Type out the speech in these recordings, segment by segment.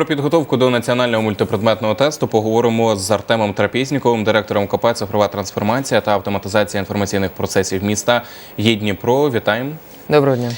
Про підготовку до національного мультипредметного тесту поговоримо з Артемом Трапізніковим, директором КП «Цифрова трансформація та автоматизація інформаційних процесів міста є. Вітаємо. Доброго дня.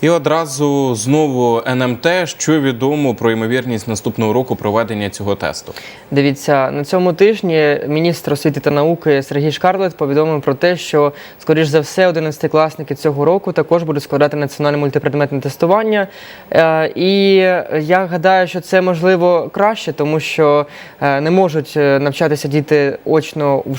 І одразу знову НМТ. Що відомо про ймовірність наступного року проведення цього тесту? Дивіться, на цьому тижні міністр освіти та науки Сергій Шкарлет повідомив про те, що, скоріш за все, 11-класники цього року також будуть складати національне мультипредметне тестування. Е, І я гадаю, що це можливо краще, тому що е, не можуть е, навчатися діти очно в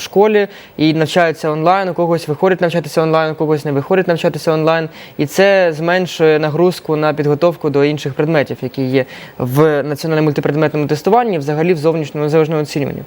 школі і навчаються онлайн. У когось виходить навчатися онлайн, у когось не виходить навчатися онлайн. І це зменшує нагрузку на підготовку до інших предметів, які є в національному мультипредметному тестуванні, взагалі в зовнішньому незалежному оцінюванні.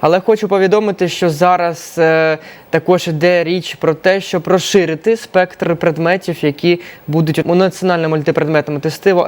Але хочу повідомити, що зараз е, також йде річ про те, щоб розширити спектр предметів, які будуть у національному мультипредметному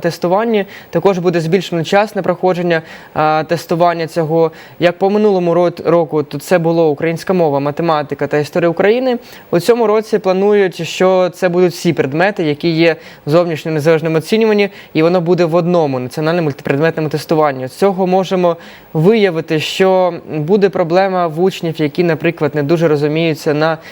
тестуванні. Також буде збільшено час на проходження е, тестування цього. Як по минулому ро- року, то це було українська мова, математика та історія України. У цьому році планують, що це будуть всі предмети, які є в зовнішньому незалежному оцінюванні, і воно буде в одному національному мультипредметному тестуванні. З цього можемо виявити, що буде проблема в учнів, які, наприклад, не дуже розуміються на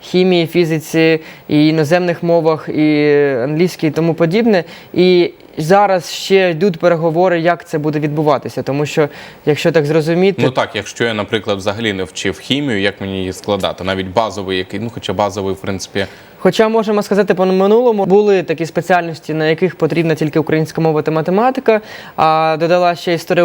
хімії, фізиці і іноземних мовах, і англійській, і тому подібне. І зараз ще йдуть переговори, як це буде відбуватися, тому що, якщо так зрозуміти, Ну так, якщо я, наприклад, взагалі не вчив хімію, як мені її складати? Навіть базовий, який, ну хоча базовий, в принципі, Хоча можемо сказати, по минулому були такі спеціальності, на яких потрібна тільки українська мова та математика. А додала ще історія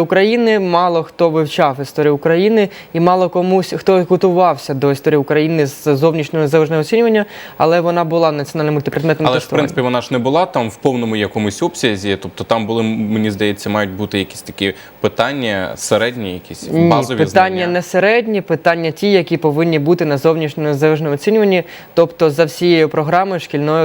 України. Мало хто вивчав історію України, і мало комусь хто готувався до історії України з зовнішнього незалежного оцінювання, але вона була національним мультипредметним але ж в принципі вона ж не була там в повному якомусь обсязі. Тобто там були, мені здається, мають бути якісь такі питання, середні, якісь Ні, базові питання знання. не середні, питання ті, які повинні бути на зовнішньому незалежному оцінюванні, тобто за всією програмою шкільної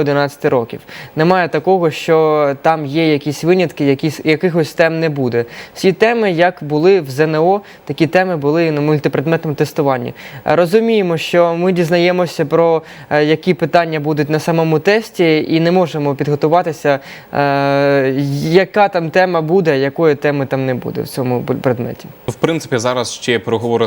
11 років. Немає такого, що там є якісь винятки, якісь, якихось тем не буде. Всі теми, як були в ЗНО, такі теми були і на мультипредметному тестуванні. Е, Розуміємо, що ми дізнаємося про е, які питання будуть на самому тесті, і не можемо підготуватися, е, яка там тема буде, якої теми там не буде в цьому предметі. В принципі, зараз ще переговори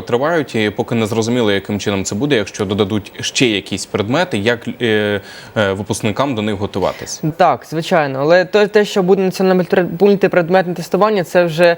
тривають, і поки не зрозуміло, яким чином це буде, якщо додадуть ще якісь предмети, як е, е, випускникам до них готуватись. Так, звичайно, але то- те, що буде національне мультипред- мультипредметне тестування, це вже, е,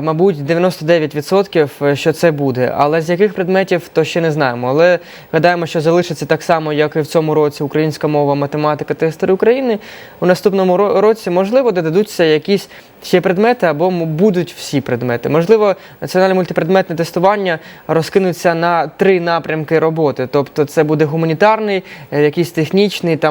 мабуть, 99% що це буде. Але з яких предметів, то ще не знаємо. Але гадаємо, що залишиться так само, як і в цьому році українська мова, математика та історія України. У наступному році, можливо, додадуться якісь ще предмети або будуть всі предмети. Можливо, національне мультипредметне тестування розкинуться на три напрямки роботи. Тобто, це буде гуманітарний, е, якийсь технічний та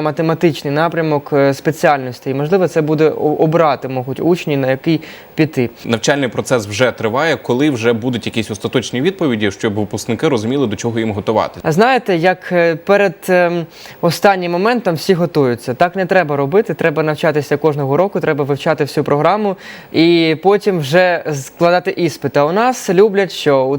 математичний напрямок е, спеціальностей. Можливо, це буде обрати можуть учні, на який піти. Навчальний процес вже триває, коли вже будуть якісь остаточні відповіді, щоб випускники розуміли, до чого їм готувати. А знаєте, як е, перед ем, останнім моментом всі готуються. Так не треба робити. Треба навчатися кожного року, треба вивчати всю програму і потім вже складати іспити. А у нас люблять, що у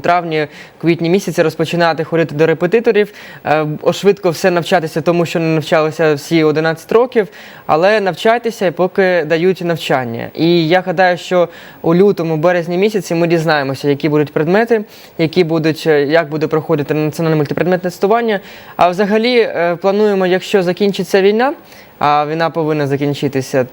травні, квітні місяці розпочинати ходити до репетиторів, е, швидко все навчатися, тому що не навчалися всі 11 років, але навчайтеся, поки дають навчання. І я гадаю, що у лютому, березні місяці ми дізнаємося, які будуть предмети, які будуть, е, як буде проходити національне мультипредметне тестування. А взагалі е, плануємо, якщо закінчиться війна. А війна повинна закінчитися,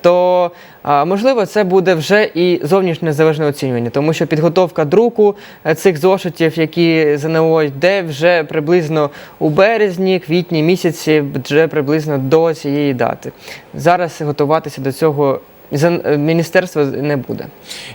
то можливо це буде вже і зовнішнє незалежне оцінювання, тому що підготовка друку е, цих зошитів, які ЗНО йде вже приблизно у березні, квітні місяці, вже приблизно до цієї дати. Зараз готуватися до цього за- е, міністерство не буде.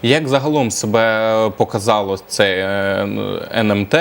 Як загалом себе показало це е, НМТ,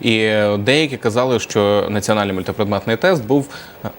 і деякі казали, що національний мультипредметний тест був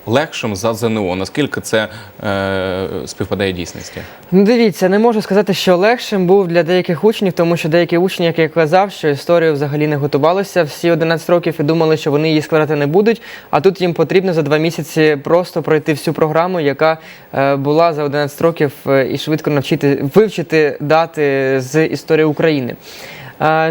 легшим за ЗНО. Наскільки це е, співпадає дійсності? Ну, дивіться, не можу сказати, що легшим був для деяких учнів, тому що деякі учні, як я казав, що історію взагалі не готувалися всі 11 років і думали, що вони її складати не будуть. А тут їм потрібно за два місяці просто пройти всю програму, яка е, була за 11 років, е, і швидко навчити вивчити дати з історії України.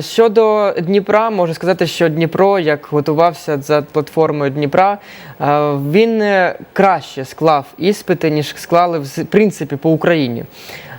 Щодо Дніпра, можу сказати, що Дніпро, як готувався за платформою Дніпра, він е, краще склав іспити, ніж склали в принципі по Україні.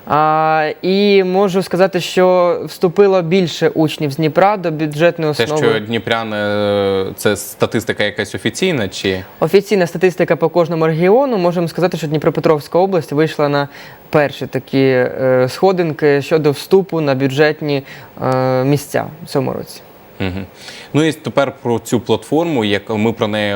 А, і можу сказати, що вступило більше учнів з Дніпра до бюджетної Те, що Дніпряни е, це статистика якась офіційна, чи Офіційна статистика по кожному регіону. Можемо сказати, що Дніпропетровська область вийшла на перші такі е, сходинки щодо вступу на бюджетні е, місця в цьому році. Угу. Ну і тепер про цю платформу, як ми про неї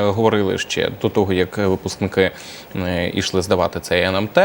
говорили ще до того, як випускники е, йшли здавати цей НМТ.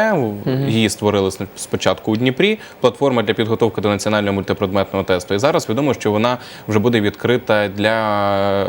Її створили спочатку у Дніпрі. Платформа для підготовки до національного мультипредметного тесту. І зараз відомо, що вона вже буде відкрита для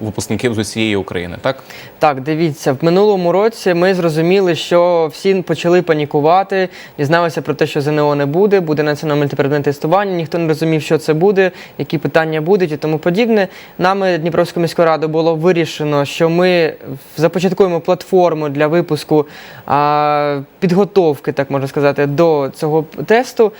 випускників з усієї України. Так Так, дивіться, в минулому році ми зрозуміли, що всі почали панікувати, дізналися про те, що ЗНО не буде, буде національне мультипредметне тестування. Ніхто не розумів, що це буде, які питання будуть тому подібне. Нами Дніпровською міською радою було вирішено, що ми започаткуємо платформу для випуску а, підготовки, так можна сказати, до цього тесту.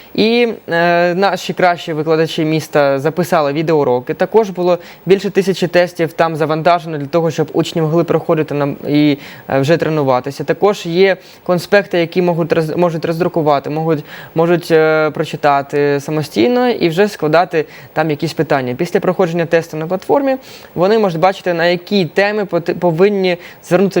І е, наші кращі викладачі міста записали відеоуроки. Також було більше тисячі тестів там завантажено для того, щоб учні могли проходити нам і е, вже тренуватися. Також є конспекти, які можуть можуть роздрукувати, можуть, можуть е, прочитати самостійно і вже складати там якісь питання. Після проходження тесту на платформі вони можуть бачити, на які теми повинні звернути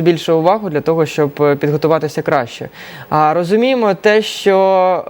більше увагу для того, щоб е, підготуватися краще. А розуміємо те, що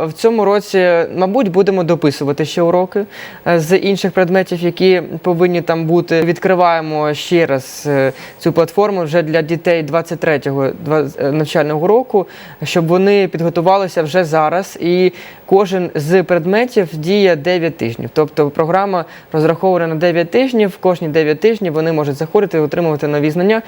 в цьому році, мабуть, будемо дописувати ще уроки е, з інших предметів, які повинні там бути. Відкриваємо ще раз е, цю платформу вже для дітей 23-го е, навчального року, щоб вони підготувалися вже зараз. І кожен з предметів діє 9 тижнів. Тобто програма розрахована на 9 тижнів. Кожні 9 тижнів вони можуть заходити, отримувати нові знання,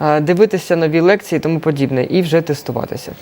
е, дивитися нові лекції тому подібне, і вже тестуватися.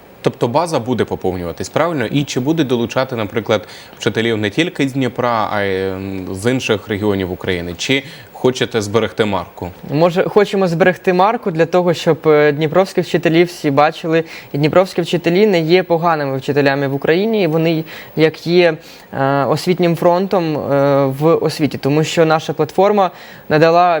Тобто база буде поповнюватись правильно, і чи буде долучати, наприклад, вчителів не тільки з Дніпра, а й з інших регіонів України? Чи хочете зберегти марку? Може, хочемо зберегти марку для того, щоб е, дніпровських вчителів всі бачили. І дніпровські вчителі не є поганими вчителями в Україні, і вони як є е, освітнім фронтом е, в освіті, тому що наша платформа надала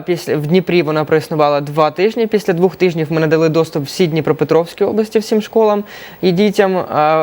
після в Дніпрі. Вона проіснувала два тижні. Після двох тижнів ми надали доступ всій Дніпропетровській області, всім школам і дітям.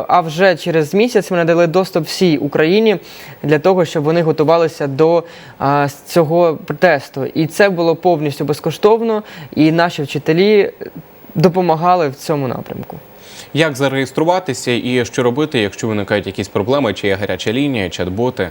А вже через місяць ми надали доступ всій Україні для того, щоб вони готувалися до цього тесту. І це було повністю безкоштовно, і наші вчителі допомагали в цьому напрямку. Як зареєструватися і що робити, якщо виникають якісь проблеми, чи є гаряча лінія, чат-боти?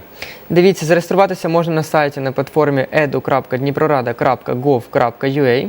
Дивіться, зареєструватися можна на сайті на платформі edu.dniprorada.gov.ua.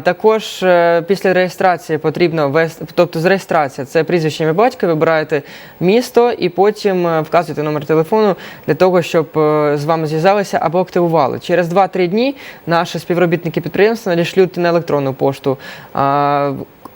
Також е, після реєстрації потрібно ввести, тобто з реєстрація це прізвище ім'я батька, вибираєте місто і потім е, вказуєте номер телефону для того, щоб е, з вами зв'язалися або активували. Через 2-3 дні наші співробітники підприємства надішлють на електронну пошту.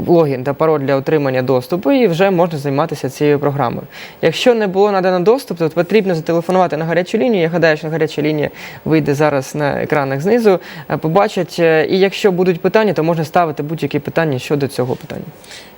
Логін та пароль для отримання доступу, і вже можна займатися цією програмою. Якщо не було надано доступ, то потрібно зателефонувати на гарячу лінію. Я гадаю, що гаряча лінія вийде зараз на екранах знизу, е, побачать. Е, І якщо будуть питання, то можна ставити будь-які питання щодо цього питання.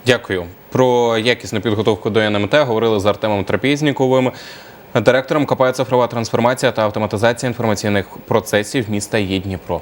Дякую. Про якісну підготовку до НМТ говорили з Артемом Трапізніковим, директором КП «Цифрова трансформація та автоматизація інформаційних процесів міста Є Дніпро.